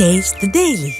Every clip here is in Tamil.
டேஸ்ட் டெய்லி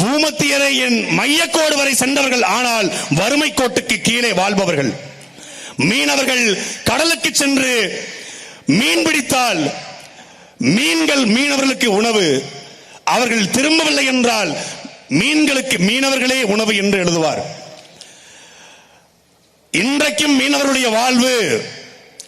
பூமத்தியரை என் மையக்கோடு வரை சென்றவர்கள் ஆனால் வறுமை கோட்டுக்கு கீழே வாழ்பவர்கள். மீனவர்கள் கடலுக்கு சென்று மீன் பிடித்தால் மீன்கள் மீனவர்களுக்கு உணவு. அவர்கள் திரும்பவில்லை என்றால் மீன்களுக்கு மீனவர்களே உணவு என்று எழுதுவார். இன்றைக்கும் மீனவர்களுடைய வாழ்வு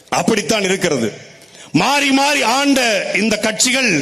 அப்படித்தான் இருக்கிறது. மாறி மாறி ஆண்ட இந்த கட்சிகள்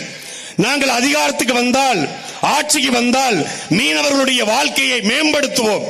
நாங்கள் அதிகாரத்துக்கு வந்தால் ஆட்சிக்கு வந்தால் மீனவர்களுடைய வாழ்க்கையை மேம்படுத்துவோம்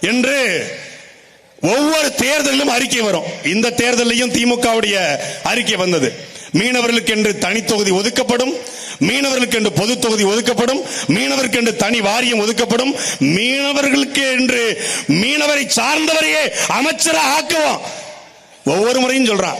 என்று ஒவ்வொரு தேர்தலிலும் அறிக்கை வரும். இந்த தேர்தலையும் திமுகவுடைய அறிக்கை வந்தது. மீனவர்களுக்கு என்று தனி தொகுதி ஒதுக்கப்படும் மீனவர்களுக்கு என்று பொது தொகுதி ஒதுக்கப்படும் மீனவருக்கு என்று தனி வாரியம் ஒதுக்கப்படும் மீனவர்களுக்கு என்று மீனவரை சார்ந்தவரையே அமைச்சராக ஆக்குவோம். ஒவ்வொரு முறையும் சொல்றான்.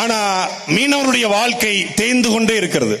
ஆனா மீனவருடைய வாழ்க்கை தேய்ந்து கொண்டே இருக்கிறது.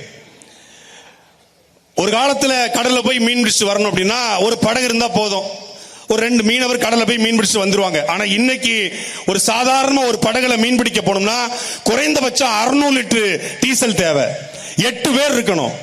ஒரு காலத்துல கடல்ல போய் மீன் பிடிச்சு வரணும் அப்படின்னா ஒரு படகு இருந்தா போதும். ஒரு ரெண்டு மீனவர் கடல்ல போய் மீன் பிடிச்சு வந்துருவாங்க. ஆனா இன்னைக்கு ஒரு சாதாரண ஒரு படகுல மீன் பிடிக்க போனோம்னா குறைந்தபட்சம் அறுநூறு லிட்டர் டீசல் தேவை. எட்டு பேர் இருக்கணும்.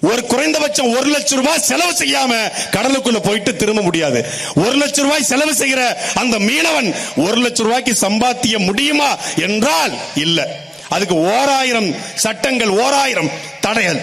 ஒரு குறைந்தபட்சம் ஒரு லட்சம் ரூபாய் செலவு செய்யாம கடலுக்குள்ள போயிட்டு திரும்ப முடியாது. ஒரு லட்சம் ரூபாய் செலவு செய்கிற அந்த மீனவன் ஒரு லட்சம் ரூபாய்க்கு சம்பாத்திய முடியுமா என்றால் இல்ல. அதுக்கு ஓராயிரம் சட்டங்கள் ஓராயிரம் தடைகள்.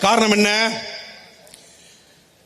காரணம் என்ன?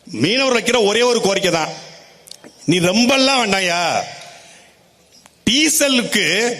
மீனவர் வைக்கிற ஒரே ஒரு கோரிக்கை தான். நீ ரொம்பலாம் வேண்டாயா டீசலுக்கு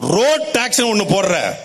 ரோட் டாக்ஸ் ஒன்னு போடுற.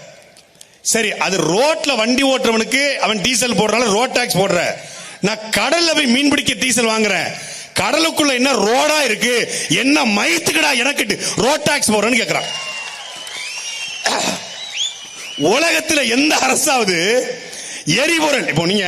சரி அது ரோட்ல வண்டி ஓட்டுறவனுக்கு அவன் டீசல் போடுறால ரோட் டாக்ஸ் போடுற. நான் கடல்ல போய் மீன் பிடிக்க டீசல் வாங்குறேன். கடலுக்குள்ள என்ன ரோடா இருக்கு? என்ன மயத்துக்கடா எனக்கு ரோட் டாக்ஸ் போடுறேன்னு கேக்குறான். உலகத்துல எந்த அரசாவது எரிபொருள் இப்போ நீங்க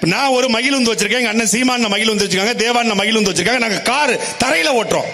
நான் ஒரு மகிழுந்து வச்சிருக்கேன் எங்க அண்ணன் சீமான மகிழுந்து வச்சிருக்காங்க மகிழ் மகிழுந்து வச்சிருக்காங்க நாங்க கார் தரையில ஓட்டுறோம்.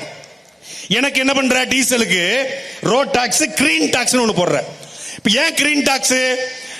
எனக்கு என்ன பண்ற? டீசலுக்கு ரோட் டாக்ஸ் கிரீன் டாக்ஸ் ஒன்று போடுறேன் இப்ப ஏன் கிரீன் டாக்ஸ்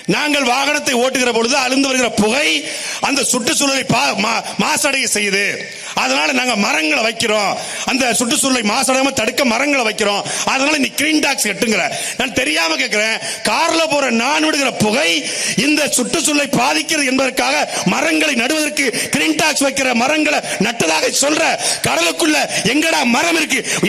நாங்கள் வாகனத்தை ஓட்டுகிற பொழுது அழுந்து வருகிற புகை அந்த சுற்றுச்சூழலை பா- மா- மாசடைய செய்யுது. அதனால நாங்க மரங்களை வைக்கிறோம். அந்த சுற்றுச்சூழலை மாசடையாம தடுக்க மரங்களை வைக்கிறோம். அதனால நீ கிரீன் டாக்ஸ் கட்டுங்கிற. நான் தெரியாம கேட்கிறேன் கார்ல போற நான் விடுகிற புகை இந்த சுற்றுச்சூழலை பாதிக்கிறது என்பதற்காக மரங்களை நடுவதற்கு கிரீன் டாக்ஸ் வைக்கிற மரங்களை நட்டதாக சொல்ற கடலுக்குள்ள எங்கடா மரம் இருக்கு?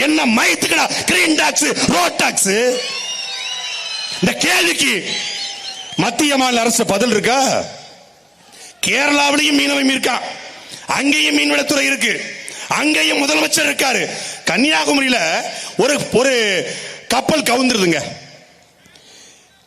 என்ன மயத்துக்கடா கிரீன் டாக்ஸ் ரோட் டாக்ஸ் இந்த கேள்விக்கு மத்திய மாநில அரசு பதில் இருக்கா? கேரளாவிலையும் மீனவம் இருக்கான் அங்கேயும் மீன்வளத்துறை இருக்கு. அங்கேயும் முதலமைச்சர் இருக்காரு. கன்னியாகுமரியில ஒரு ஒரு கப்பல் கவுந்துருதுங்க.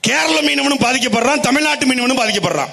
கேரள மீனவனும் பாதிக்கப்படுறான் தமிழ்நாட்டு மீனவனும் பாதிக்கப்படுறான்.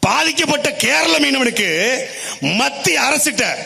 பாதிக்கப்பட்ட கேரள மீனவனுக்கு மத்திய அரசிட்ட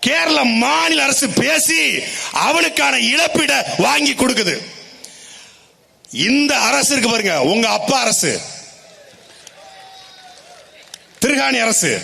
கேரள மாநில அரசு பேசி அவனுக்கான இழப்பீட வாங்கி கொடுக்குது. இந்த அரசு இருக்கு பாருங்க. உங்க அப்பா அரசு. திருகாணி அரசு.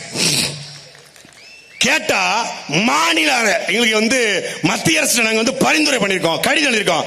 கேட்டா மாநில எங்களுக்கு வந்து மத்திய அரசு நாங்க வந்து பரிந்துரை பண்ணிருக்கோம் கடிதம் எழுதியிருக்கோம்.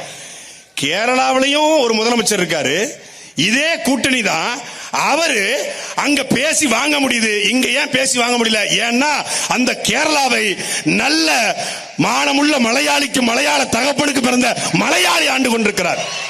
கேரளாவிலையும் ஒரு முதலமைச்சர் இருக்காரு. இதே கூட்டணி தான். அவரு அங்க பேசி வாங்க முடியுது. இங்க ஏன் பேசி வாங்க முடியல? ஏன்னா அந்த கேரளாவை நல்ல மானமுள்ள மலையாளிக்கு மலையாள தகப்பனுக்கு பிறந்த மலையாளி ஆண்டு கொண்டிருக்கிறார்.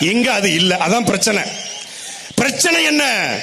எங்க அது இல்ல? அதான் பிரச்சனை. பிரச்சனை என்ன?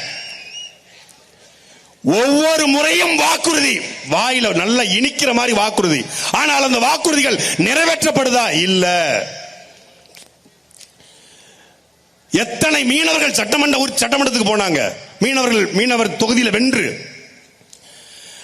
ஒவ்வொரு முறையும் வாக்குறுதி. வாயில நல்லா இனிக்கிற மாதிரி வாக்குறுதி. ஆனால் அந்த வாக்குறுதிகள் நிறைவேற்றப்படுதா? இல்ல. எத்தனை மீனவர்கள் சட்டமன்ற ஊர் சட்டமன்றத்துக்கு போனாங்க? மீனவர்கள் மீனவர் தொகுதியில் வென்று.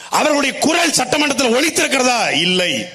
அவர்களுடைய குரல் சட்டமன்றத்தில் ஒழித்திருக்கிறதா இல்லை.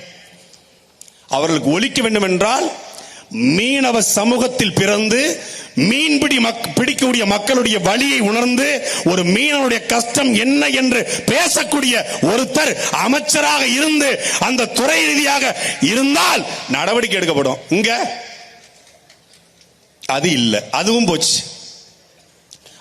அவர்களுக்கு ஒழிக்க வேண்டும் என்றால் மீனவ சமூகத்தில் பிறந்து மீன்பிடி மக் பிடிக்கக்கூடிய மக்களுடைய வழியை உணர்ந்து ஒரு மீனவனுடைய கஷ்டம் என்ன என்று பேசக்கூடிய ஒருத்தர் அமைச்சராக இருந்து அந்த துறை ரீதியாக இருந்தால் நடவடிக்கை எடுக்கப்படும். இங்க அது இல்லை. அதுவும் போச்சு.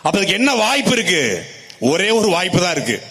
அப்ப என்ன வாய்ப்பு இருக்கு? ஒரே ஒரு வாய்ப்பு தான் இருக்கு.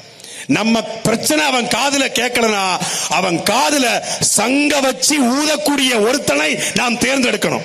நம்ம பிரச்சனை அவன் காதுல கேட்கலனா அவன் காதுல சங்க வச்சு ஊதக்கூடிய ஒருத்தனை நாம் தேர்ந்தெடுக்கணும்.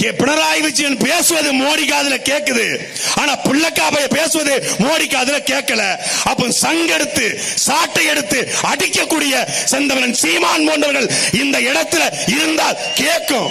கே- பினராயி விஜயன் பேசுவது மோடி காதுல கேக்குது. ஆனா புள்ளக்காபைய பேசுவது மோடி காதுல கேட்கல அப்ப சங்கெடுத்து சாட்டை எடுத்து அடிக்கக்கூடிய செந்தவன் சீமான் போன்றவர்கள் இந்த இடத்துல இருந்தால் கேட்கும்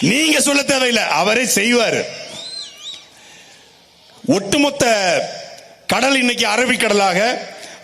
நீங்க சொல்ல தேவையில்லை அவரே செய்வார். ஒட்டுமொத்த கடல் இன்னைக்கு அரபிக்கடலாக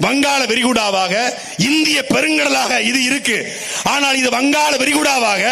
வங்காள விரிகுடாவாக இந்திய பெருங்கடலாக இது இருக்கு. ஆனால் இது வங்காள விரிகுடாவாக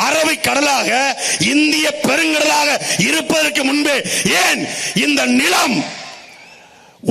அரபிக் கடலாக இந்திய பெருங்கடலாக இருப்பதற்கு முன்பே ஏன் இந்த நிலம்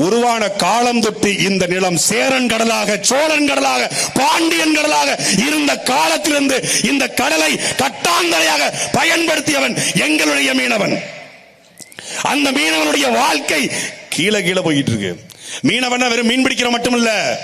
உருவான காலம் தொட்டு இந்த நிலம் சேரன் கடலாக சோழன் கடலாக பாண்டியன் கடலாக இருந்த காலத்திலிருந்து இந்த கடலை கட்டாந்தரையாக பயன்படுத்தியவன் எங்களுடைய மீனவன். அந்த மீனவனுடைய வாழ்க்கை கீழே கீழே போயிட்டு இருக்கு மீனவன வெறும் மீன் பிடிக்கிற மட்டுமல்ல.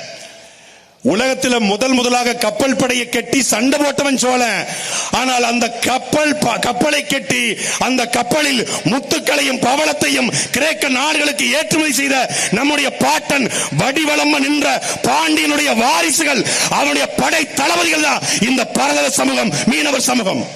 உலகத்தில் முதல் முதலாக கப்பல் படையை கட்டி சண்டை போட்டவன் சோழன். ஆனால் அந்த கப்பல் ப- கப்பலை கட்டி அந்த கப்பலில் முத்துக்களையும் பவளத்தையும் கிரேக்க நாடுகளுக்கு ஏற்றுமதி செய்த நம்முடைய பாட்டன் வடிவளம்ம நின்ற பாண்டியனுடைய வாரிசுகள் அவனுடைய படை தளபதிகள் தான் இந்த பரதவ சமூகம் மீனவர் சமூகம்.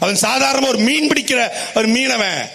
அவன் சாதாரண ஒரு மீன் பிடிக்கிற ஒரு மீனவன்.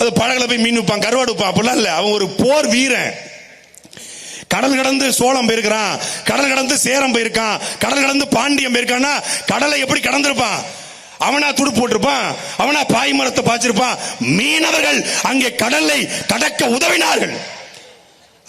அது படகுல போய் மீன் விற்பான் கருவாடு விற்பான் அப்படிலாம் இல்லை. அவன் ஒரு போர் வீரன். கடல் கடந்து சோளம் போயிருக்கிறான். கடல் கடந்து சேரம் போயிருக்கான். கடல் கடந்து பாண்டியம் போயிருக்கான்னா கடலை எப்படி கடந்திருப்பான்? அவனா துடு போட்டிருப்பான். அவனா பாய் மரத்தை பாய்ச்சிருப்பான். மீனவர்கள் அங்கே கடலை கடக்க உதவினார்கள்.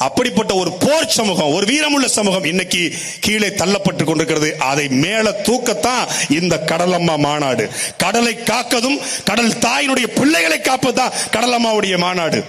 அப்படிப்பட்ட ஒரு போர் சமூகம் ஒரு வீரமுள்ள சமூகம் இன்னைக்கு கீழே தள்ளப்பட்டு கொண்டிருக்கிறது. அதை மேல தூக்கத்தான் இந்த கடலம்மா மாநாடு. கடலை காக்கதும் கடல் தாயினுடைய பிள்ளைகளை காப்பதுதான் கடலம்மாவுடைய மாநாடு.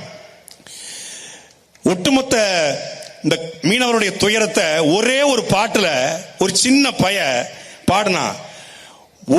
ஒட்டுமொத்த இந்த மீனவருடைய துயரத்தை ஒரே ஒரு பாட்டுல ஒரு சின்ன பய பாடினா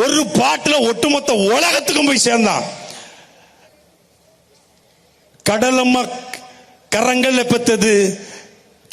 ஒரு பாட்டுல ஒட்டுமொத்த உலகத்துக்கும் போய் சேர்ந்தான். கடலம்மா கரங்கள்ல பெத்தது.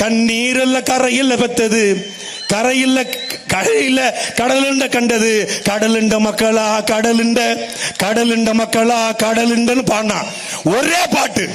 கண்ணீரல்ல கரையில் பெத்தது. கரையில் கரையில கடலுண்ட கண்டது. கடலுண்ட மக்களா கடலுண்ட கடலுண்ட மக்களா கடலுண்டன்னு பாடினான் ஒரே பாட்டு.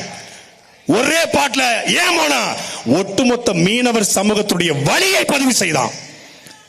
ஒரே பாட்டுல ஏன் ஒட்டுமொத்த மீனவர் சமூகத்துடைய வழியை பதிவு செய்தான்.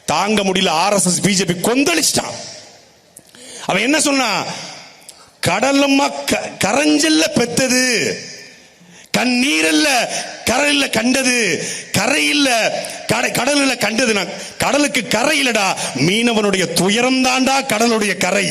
தாங்க முடியல ஆர்எஸ்எஸ் பிஜேபி கொந்தளிச்சிட்டான். அவன் என்ன சொன்னா கடலம்மா க- கரஞ்சல்ல பெத்தது. கண்ணீர் இல்ல கரையில் கண்டது. கரையில் கடலில் கண்டது. நான் கடலுக்கு கரை இல்லடா. மீனவனுடைய துயரம் தாண்டா கடலுடைய கரை.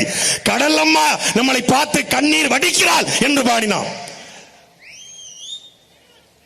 கடலம்மா நம்மளை பார்த்து கண்ணீர் வடிக்கிறாள் என்று பாடினான்.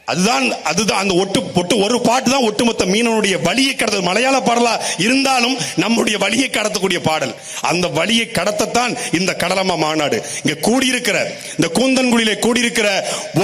அதுதான் அதுதான் அந்த ஒட்டு ஒட்டு ஒரு பாட்டு தான் ஒட்டுமொத்த மீனவனுடைய வழியை கடத்த மலையாள பாடலா இருந்தாலும் நம்முடைய வழியை கடத்தக்கூடிய பாடல். அந்த வழியை கடத்தத்தான் இந்த கடலம்மா மாநாடு. இங்க கூடியிருக்கிற இந்த கூந்தன்குடியிலே கூடியிருக்கிற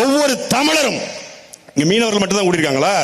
ஒவ்வொரு தமிழரும் இங்க மீனவர்கள் மட்டும்தான் கூடியிருக்காங்களா?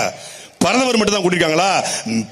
பரதவர் மட்டும் தான் கூட்டிருக்காங்களா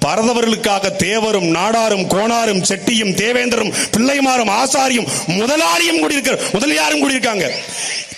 பரதவர்களுக்காக தேவரும் நாடாரும் கோணாரும் செட்டியும் தேவேந்தரும் பிள்ளைமாரும் ஆசாரியும் முதலாளியும் கூடியிருக்கிற முதலியாரும் கூடியிருக்காங்க.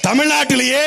தமிழ்நாட்டிலேயே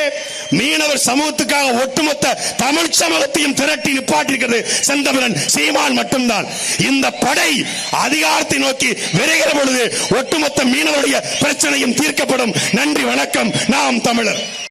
மீனவர் சமூகத்துக்காக ஒட்டுமொத்த தமிழ் சமூகத்தையும் திரட்டி நிப்பாட்டிருக்கிறது செந்தமிழன் சீமான் மட்டும்தான். இந்த படை அதிகாரத்தை நோக்கி விரைகிற பொழுது ஒட்டுமொத்த மீனவருடைய பிரச்சனையும் தீர்க்கப்படும். நன்றி வணக்கம். நாம் தமிழர்.